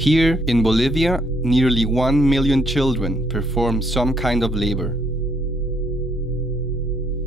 Here in Bolivia, nearly 1 million children perform some kind of labor.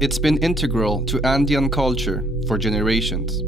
It's been integral to Andean culture for generations.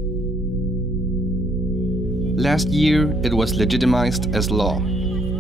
Last year, it was legitimized as law.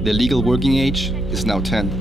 The legal working age is now 10.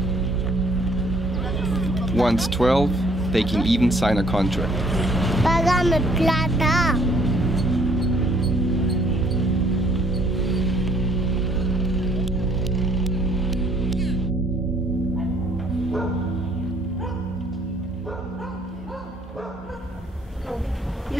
Once 12, they can even sign a contract. Págame plata.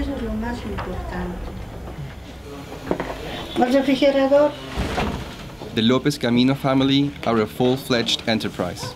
Eso es lo más importante. El refrigerador. The Lopez Camino family are a full fledged enterprise.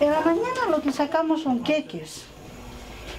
En la mañana lo que sacamos son queques.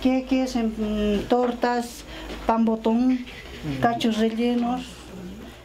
Queques, en, mm, tortas, pan botón, cachos rellenos.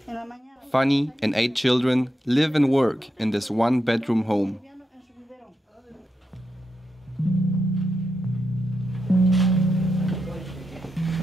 En la mañana. Fanny and eight children live and work in this one bedroom home.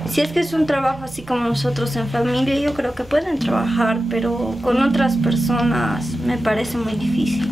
Si es que es un trabajo así como nosotros en familia, yo creo que pueden trabajar, pero con otras personas me parece muy difícil.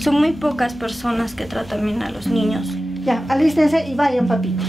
Son muy pocas personas que tratan bien a los niños. Ya, alístense y vayan, papitos.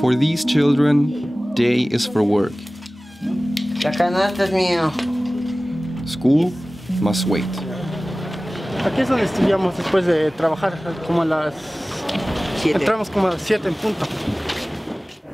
For these children, day is for work. La canasta es mío. School must wait. Aquí es donde estudiamos después de trabajar, como a las... Siete. Entramos como a las 7 en punto.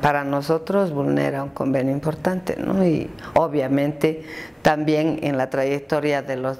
Para nosotros vulnera un convenio importante, ¿no? Y obviamente también en la trayectoria de, los,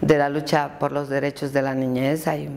de la lucha por los derechos de la niñez hay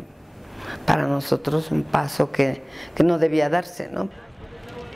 para nosotros un paso que, que no debía darse, ¿no?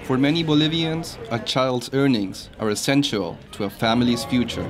For many Bolivians, a child's earnings are essential to a family's future.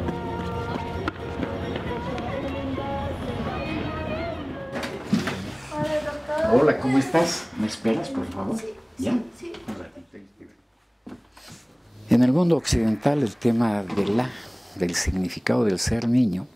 Hola, ¿cómo estás? ¿Me esperas, por favor? ¿Ya? Un ratito. En el mundo occidental el tema de la, del significado del ser niño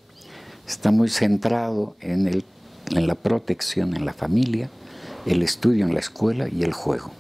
está muy centrado en, el, en la protección en la familia, el estudio en la escuela y el juego.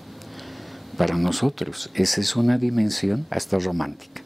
Para nosotros esa es una dimensión hasta romántica.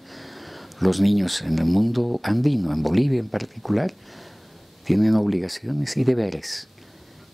Los niños en el mundo andino, en Bolivia en particular, tienen obligaciones y deberes,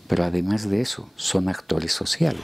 pero además de eso son actores sociales.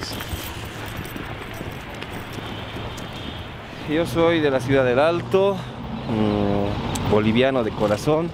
Yo soy de la ciudad del Alto, mm, boliviano de corazón.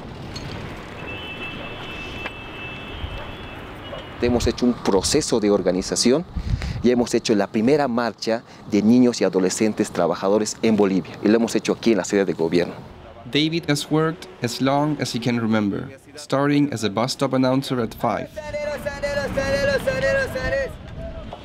Hemos hecho un proceso de organización y hemos hecho la primera marcha de niños y adolescentes trabajadores en Bolivia y lo hemos hecho aquí en la sede de gobierno. David has worked as long as he can remember, starting as a bus stop announcer at 5.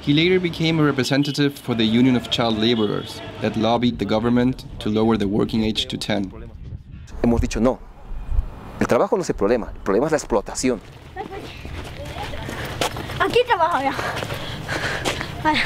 He later became a representative for the Union of Child Laborers that lobbied the government to lower the working age to 10. Hemos dicho no, el trabajo no es el problema, el problema es la explotación. Aquí trabajo ya. Allá.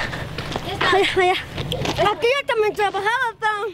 Allá, allá. Aquí yo también trabajaba, pero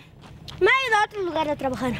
me he ido a otro lugar a trabajar.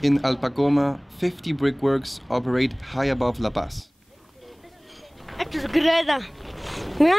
In Alpacoma, 50 brickworks operate high above La Paz. Esto es greda. Mira.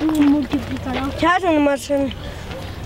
Un multiplicador. Ya eso nomás. eh,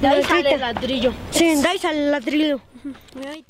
De ahí sale el ladrillo. Sí, de ahí sale el ladrillo.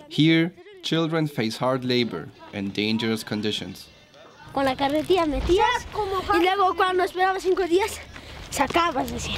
Here, children face hard labor and dangerous conditions. Con la carretilla metías y luego cuando esperabas cinco días sacabas recién.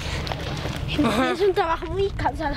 Es un trabajo muy cansado.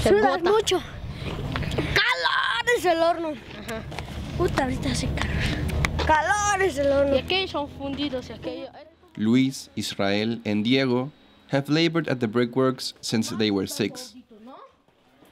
Se Sudas bota. mucho. Calor es el horno. Puta, ahorita hace calor. Calor es el horno. Y aquellos son fundidos y aquellos... Luis, Israel, and Diego have labored at the brickworks since they were six.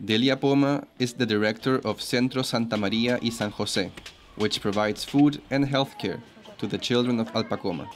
Delia Poma is the director of Centro Santa Maria y San Jose, which provides food and health care to the children of Alpacoma.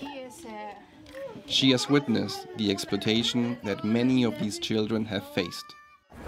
She has witnessed the exploitation that many of these children have faced.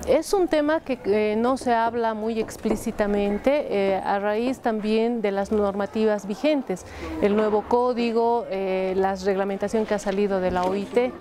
Es un tema que eh, no se habla muy explícitamente eh, a raíz también de las normativas vigentes, el nuevo código, eh, la reglamentación que ha salido de la OIT.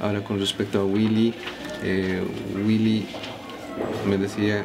Ahora con respecto a Willy, eh, Willy me decía,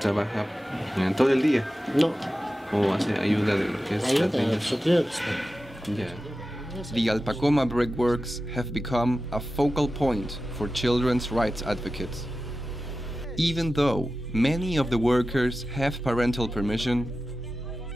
trabaja eh, todo el día. No. O hace ayuda de lo que es Ayuda, Ya. The Alpacoma brickworks have become a focal point for children's rights advocates. Even though many of the workers have parental permission,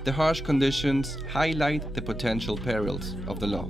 the harsh conditions highlight the potential perils of the law.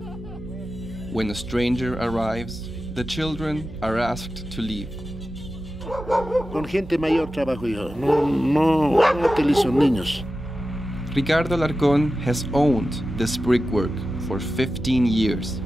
When a stranger arrives, the children are asked to leave. Con gente mayor trabajo yo, no, no, no utilizo niños. Ricardo Larcón has owned this brickwork for 15 years.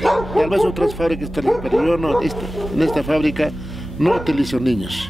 Tal vez otras fábricas están, pero yo no, esta, en esta fábrica no utilizo niños.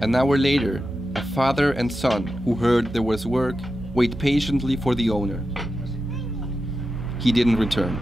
An hour later, a father and son who heard there was work wait patiently for the owner. He didn't return.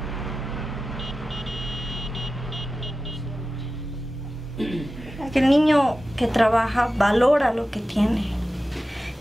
Que el niño que trabaja valora lo que tiene.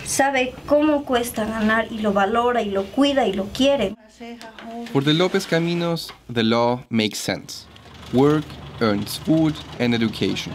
Sabe cómo cuesta ganar y lo valora y lo cuida y lo quiere. For the Lopez Caminos, the law makes sense. Work earns food and education.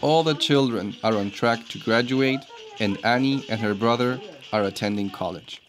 All the children are on track to graduate, and Annie and her brother are attending college.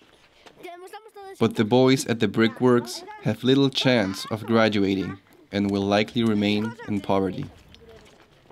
But the boys at the brickworks have little chance of graduating and will likely remain in poverty.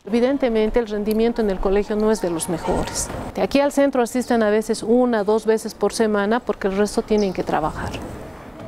Evidentemente el rendimiento en el colegio no es de los mejores. De aquí al centro asisten a veces una, dos veces por semana porque el resto tienen que trabajar.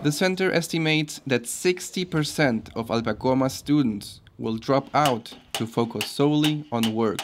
The center estimates that 60% of Alpacoma students will drop out to focus solely on work.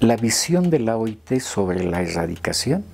La visión de la OIT sobre la erradicación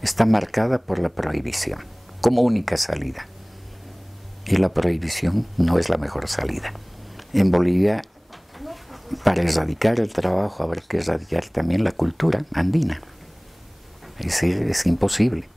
está marcada por la prohibición como única salida. Y la prohibición no es la mejor salida. En Bolivia, para erradicar el trabajo, habrá que erradicar también la cultura andina. Es decir, es imposible.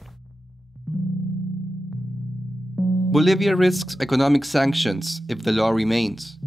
Bolivia risks economic sanctions if the law remains.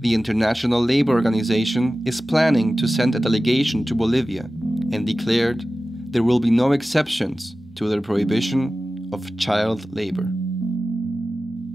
The International Labour Organization is planning to send a delegation to Bolivia and declared there will be no exceptions to the prohibition of child labor.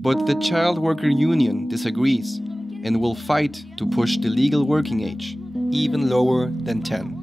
But the Child Worker Union disagrees and will fight to push the legal working age even lower than 10.